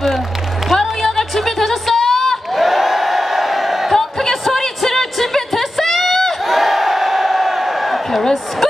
여러분 바로 이어갈 준비 되셨어요? 더 크게 소리 지를 준비 됐어요? 오케이 렛츠고!